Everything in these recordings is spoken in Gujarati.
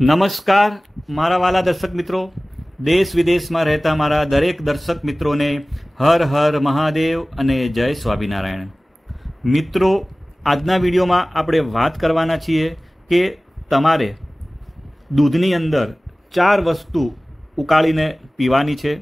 નમસ્કાર, મારા વાલા દર્શક મિત્રો. દેશ વિદેશમાં રહેતા મારા દરેક દર્શક મિત્રોને હર હર મહાદેવ અને જય સ્વામિનારાયણ. મિત્રો, આજના વિડીયોમાં આપણે વાત કરવાના છીએ કે તમારે દૂધની અંદર ચાર વસ્તુ ઉકાળીને પીવાની છે.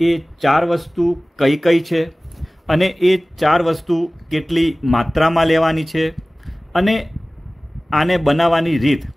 એ ચાર વસ્તુ કઈ કઈ છે અને એ ચાર વસ્તુ કેટલી માત્રામાં લેવાની છે અને આને બનાવવાની રીત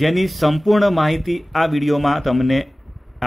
જેની સંપૂર્ણ માહિતી આ વિડીયોમાં તમને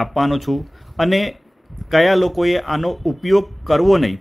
આપવાનો છું. અને કયા લોકોએ આનો ઉપયોગ કરવો નહીં,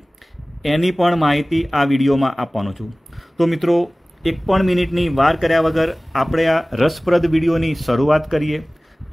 એની પણ માહિતી આ વિડીયોમાં આપવાનો છું. તો મિત્રો, એક પણ મિનિટની વાર કર્યા વગર આપણે આ રસપ્રદ વિડીયોની શરૂઆત કરીએ.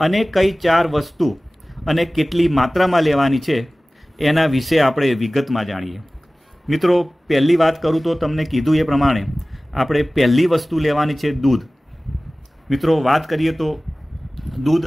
અને કઈ ચાર વસ્તુ અને કેટલી માત્રામાં લેવાની છે, એના વિશે આપણે વિગતમાં જાણીએ. મિત્રો, પહેલી વાત કરું તો તમને કીધું એ પ્રમાણે, આપણે પહેલી વસ્તુ લેવાની છે દૂધ. મિત્રો, વાત કરીએ તો દૂધ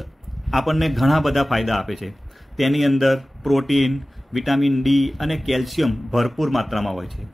આપણને ઘણા બધા ફાયદા આપે છે. તેની અંદર પ્રોટીન, વિટામિન ડી અને કેલ્શિયમ ભરપૂર માત્રામાં હોય છે,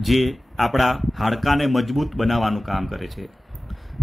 જે આપણા હાડકાને મજબૂત બનાવવાનું કામ કરે છે.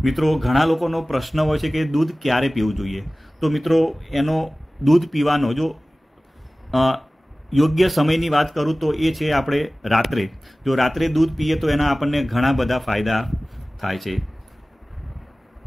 મિત્રો, ઘણા લોકોનો પ્રશ્ન હોય છે કે દૂધ ક્યારે પીવું જોઈએ? તો મિત્રો, એનો દૂધ પીવાનો જો યોગ્ય સમયની વાત કરું તો એ છે આપણે રાત્રે. જો રાત્રે દૂધ પીએ તો એના આપણને ઘણા બધા ફાયદા થાય છે.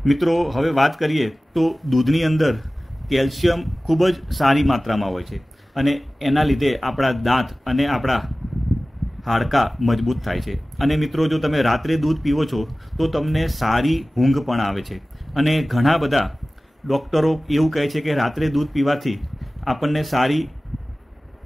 મિત્રો, હવે વાત કરીએ તો દૂધની અંદર કેલ્શિયમ ખૂબ જ સારી માત્રામાં હોય છે અને એના લીધે આપણા દાંત અને આપણા હાડકાં મજબૂત થાય છે. અને મિત્રો, જો તમે રાત્રે દૂધ પીવો છો, તો તમને સારી ઊંઘ પણ આવે છે. અને ઘણા બધા ડૉક્ટરો એવું કહે છે કે રાત્રે દૂધ પીવાથી આપણને સારી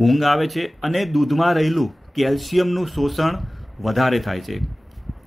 ઊંઘ આવે છે અને દૂધમાં રહેલું કેલ્શિયમનું શોષણ વધારે થાય છે.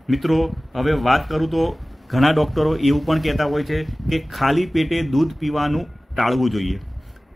મિત્રો, હવે વાત કરું તો ઘણા ડૉક્ટરો એવું પણ કહેતા હોય છે કે ખાલી પેટે દૂધ પીવાનું ટાળવું જોઈએ.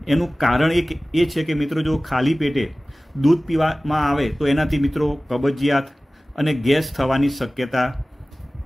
એનું કારણ એક એ છે કે મિત્રો, જો ખાલી પેટે દૂધ પીવામાં આવે તો એનાથી મિત્રો કબજિયાત અને ગેસ થવાની શક્યતા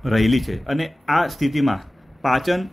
રહેલી છે. અને આ સ્થિતિમાં પાચન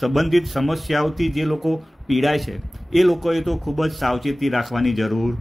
સંબંધિત સમસ્યાઓથી જે લોકો પીડાય છે, એ લોકોએ તો ખૂબ જ સાવચેતી રાખવાની જરૂર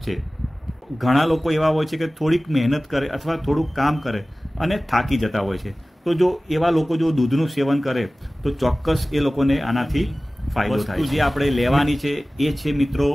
છે. ઘણા લોકો એવા હોય છે કે થોડીક મહેનત કરે અથવા થોડુંક કામ કરે અને થાકી જતા હોય છે. તો જો એવા લોકો જો દૂધનું સેવન કરે તો ચોક્કસ એ લોકોને આનાથી ફાયદો થાય જે આપણે લેવાની છે એ છે મિત્રો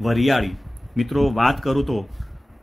વરિયાળી. મિત્રો વાત કરું તો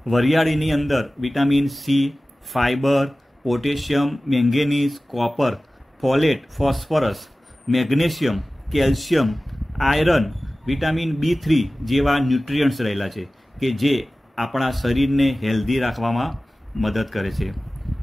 વરિયાળીની અંદર vitamin C fibre potassium manganese copper folate phosphorus magnesium calcium iron vitamin B three જેવા ન્યુટ્રિયન્ટ્સ રહેલા છે કે જે આપણા શરીરને હેલ્ધી રાખવામાં મદદ કરે છે.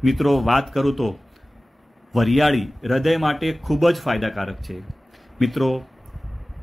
મિત્રો વાત કરું તો વરિયાળી હૃદય માટે ખૂબ જ ફાયદાકારક છે. મિત્રો,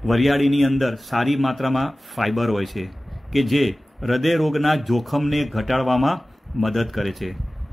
વરિયાળીની અંદર સારી માત્રામાં ફાઇબર હોય છે કે જે હૃદય રોગના જોખમને ઘટાડવામાં મદદ કરે છે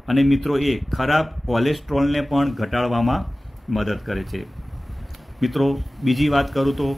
અને મિત્રો, એ ખરાબ કોલેસ્ટ્રોલને પણ ઘટાડવામાં મદદ કરે છે. મિત્રો, બીજી વાત કરું તો,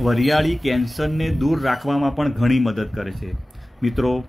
વરિયાળી કેન્સરને દૂર રાખવામાં પણ ઘણી મદદ કરે છે. મિત્રો,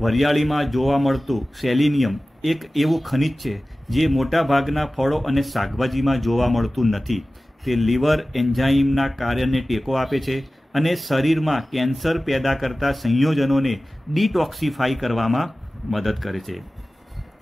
વરિયાળીમાં જોવા મળતું સેલિનિયમ એક એવું ખનિજ છે જે મોટાભાગના ફળો અને શાકભાજીમાં જોવા મળતું નથી. તે લીવર એન્ઝાઇમના કાર્યને ટેકો આપે છે અને શરીરમાં કેન્સર પેદા કરતા સંયોજનોને ડિટોક્સિફાઈ કરવામાં મદદ કરે છે.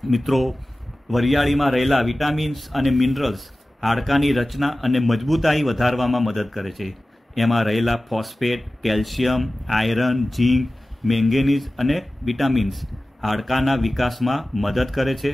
મિત્રો, વરિયાળીમાં રહેલા વિટામિન્સ અને મિનરલ્સ હાડકાની રચના અને મજબૂતાઈ વધારવામાં મદદ કરે છે. એમાં રહેલા phosphate, calcium, iron, zinc, manganese અને વિટામિન્સ હાડકાના વિકાસમાં મદદ કરે છે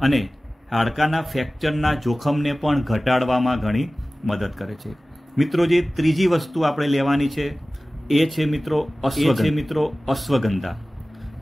અને હાડકાના ફ્રેક્ચરના જોખમને પણ ઘટાડવામાં ઘણી મદદ કરે છે. મિત્રો જે ત્રીજી વસ્તુ આપણે લેવાની છે એ છે મિત્રો એ છે મિત્રો અશ્વગંધા.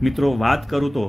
મિત્રો વાત કરું તો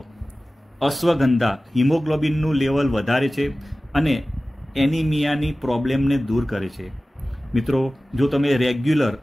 અશ્વગંધા હિમોગ્લોબિનનું લેવલ વધારે છે અને એનિમિયાની પ્રોબ્લેમને દૂર કરે છે. મિત્રો જો તમે રેગ્યુલર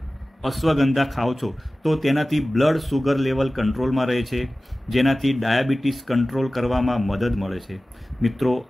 અશ્વગંધા ખાઓ છો, તો તેનાથી બ્લડ સુગર લેવલ કંટ્રોલમાં રહે છે, જેનાથી ડાયાબિટીસ કંટ્રોલ કરવામાં મદદ મળે છે. મિત્રો,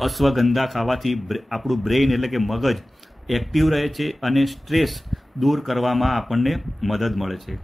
અશ્વગંધા ખાવાથી આપણું બ્રેઇન એટલે કે મગજ એક્ટિવ રહે છે અને સ્ટ્રેસ દૂર કરવામાં આપણને મદદ મળે છે.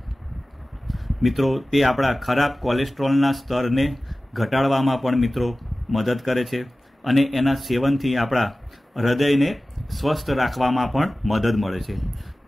મિત્રો, તે આપણા ખરાબ કોલેસ્ટ્રોલના સ્તરને ઘટાડવામાં પણ મિત્રો મદદ કરે છે અને એના સેવનથી આપણા હૃદયને સ્વસ્થ રાખવામાં પણ મદદ મળે છે.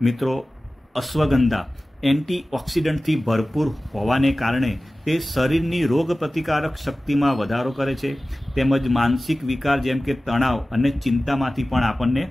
મિત્રો, અશ્વગંધા એન્ટીઓક્સિડન્ટથી ભરપૂર હોવાને કારણે તે શરીરની રોગ પ્રતિકારક શક્તિમાં વધારો કરે છે. તેમજ માનસિક વિકાર જેમ કે તણાવ અને ચિંતામાંથી પણ આપણને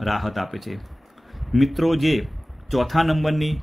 રાહત આપે છે. મિત્રો, જે ચોથા નંબરની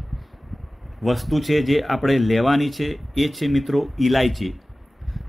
વસ્તુ છે જે આપણે લેવાની છે, એ છે મિત્રો ઇલાયચી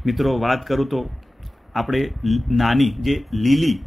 મિત્રો, વાત કરું તો આપણે નાની જે લીલી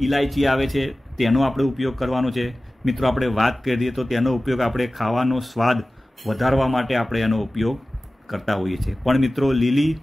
ઇલાયચી આવે છે, તેનો આપણે ઉપયોગ કરવાનો છે. મિત્રો, આપણે વાત કરી દઈએ તો તેનો ઉપયોગ આપણે ખાવાનો સ્વાદ વધારવા માટે આપણે એનો ઉપયોગ કરતા હોઈએ છીએ. પણ મિત્રો, લીલી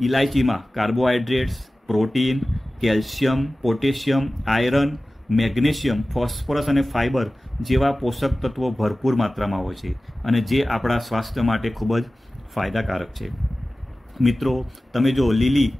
ઇલાયચીમાં carbohydrates, protein, calcium, potassium, iron, magnesium, phosphorus અને ફાઇબર જેવા પોષક તત્વો ભરપૂર માત્રામાં હોય છે અને જે આપણા સ્વાસ્થ્ય માટે ખૂબ જ ફાયદાકારક છે. મિત્રો, તમે જો લીલી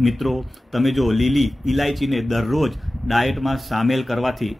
મિત્રો, તમે જો લીલી ઇલાયચીને દરરોજ ડાયટમાં સામેલ કરવાથી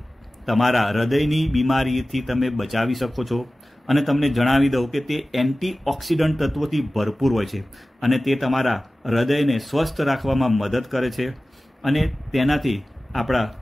તમારા હૃદયની બીમારીથી તમે બચાવી શકો છો. અને તમને જણાવી દઉં કે તે એન્ટીઓક્સિડન્ટ તત્વોથી ભરપૂર હોય છે અને તે તમારા હૃદયને સ્વસ્થ રાખવામાં મદદ કરે છે. અને તેનાથી આપણા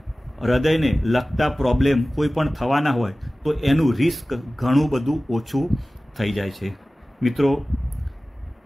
હૃદયને લગતા પ્રોબ્લેમ કોઈ પણ થવાના હોય તો એનું રિસ્ક ઘણું બધું ઓછું થઈ જાય છે. મિત્રો,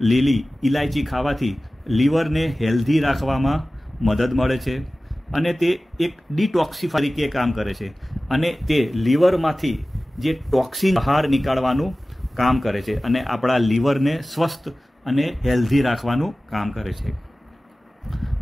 લીલી ઇલાયચી ખાવાથી લીવરને હેલ્ધી રાખવામાં મદદ મળે છે. અને તે એક ડિટોક્સિફાય તરીકે કામ કરે છે. અને તે લીવરમાંથી જે ટોક્સિન બહાર નીકાળવાનું કામ કરે છે અને આપણા લીવરને સ્વસ્થ અને હેલ્ધી રાખવાનું કામ કરે છે.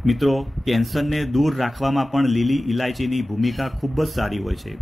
મિત્રો, કેન્સરને દૂર રાખવામાં પણ લીલી ઇલાયચીની ભૂમિકા ખૂબ જ સારી હોય છે.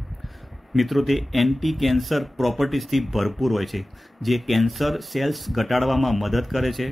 મિત્રો, તે એન્ટી કેન્સર પ્રોપર્ટીઝથી ભરપૂર હોય છે, જે કેન્સર સેલ્સ ઘટાડવામાં મદદ કરે છે.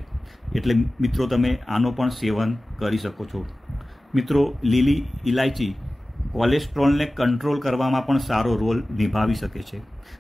એટલે મિત્રો, તમે આનો પણ સેવન કરી શકો છો. મિત્રો, લીલી ઇલાયચી કોલેસ્ટ્રોલને કંટ્રોલ કરવામાં પણ સારો રોલ નિભાવી શકે છે.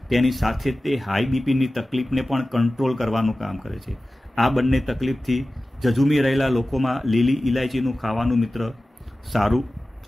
તેની સાથે તે હાઈ બીપીની તકલીફને પણ કંટ્રોલ કરવાનું કામ કરે છે. આ બંને તકલીફથી ઝઝુમી રહેલા લોકોમાં લીલી ઇલાયચીનું ખાવાનું, મિત્ર, સારું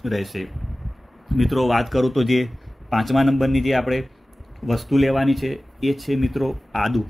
રહેશે. મિત્રો, વાત કરું તો જે પાંચમા નંબરની જે આપણે વસ્તુ લેવાની છે, એ છે, મિત્રો, આદુ.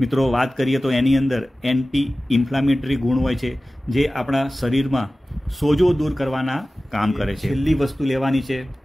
મિત્રો, વાત કરીએ તો એની અંદર એન્ટી ઇન્ફ્લામેટરી ગુણ હોય છે, જે આપણા શરીરમાં સોજો દૂર કરવાના કામ કરે છે. છેલ્લી વસ્તુ લેવાની છે.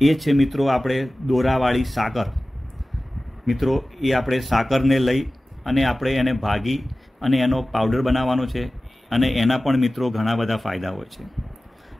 એ છે મિત્રો આપણે દોરાવાળી સાકર. મિત્રો એ આપણે સાકરને લઈ અને આપણે એને ભાગી અને એનો પાવડર બનાવવાનો છે અને એના પણ મિત્રો ઘણા બધા ફાયદા હોય છે.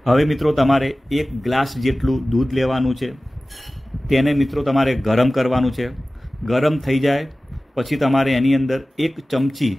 હવે મિત્રો તમારે એક ગ્લાસ જેટલું દૂધ લેવાનું છે. તેને મિત્રો તમારે ગરમ કરવાનું છે. ગરમ થઈ જાય પછી તમારે એની અંદર એક ચમચી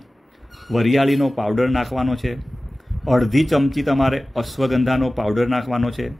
વરિયાળીનો પાવડર નાખવાનો છે. અડધી ચમચી તમારે અશ્વગંધાનો પાવડર નાખવાનો છે.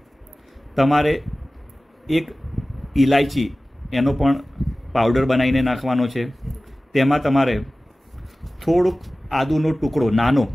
તમારે એક ઇલાયચી એનો પણ પાવડર બનાવીને નાખવાનો છે. તેમાં તમારે થોડુંક આદુનો ટુકડો, નાનો,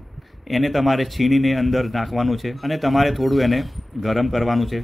એને તમારે છીણીને અંદર નાખવાનું છે અને તમારે થોડું એને ગરમ કરવાનું છે.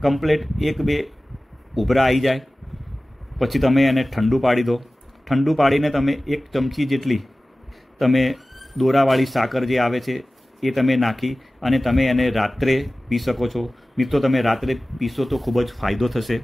કમ્પ્લેટ એક બે ઉભરા આવી જાય. પછી તમે એને ઠંડુ પાડી દો. ઠંડુ પાડીને તમે એક ચમચી જેટલી તમે દોરાવાળી સાકર જે આવે છે એ તમે નાખી અને તમે એને રાત્રે પી શકો છો. મિત્રો, તમે રાત્રે પીશો તો ખૂબ જ ફાયદો થશે.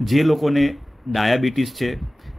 જે લોકોને ડાયાબિટીસ છે,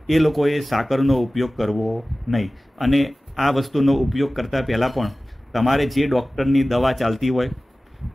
એ લોકોએ સાકરનો ઉપયોગ કરવો નહીં. અને આ વસ્તુનો ઉપયોગ કરતાં પહેલાં પણ તમારે જે ડૉક્ટરની દવા ચાલતી હોય,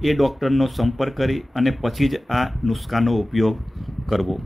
એ ડૉક્ટરનો સંપર્ક કરી અને પછી જ આ નુસ્ખાનો ઉપયોગ કરવો.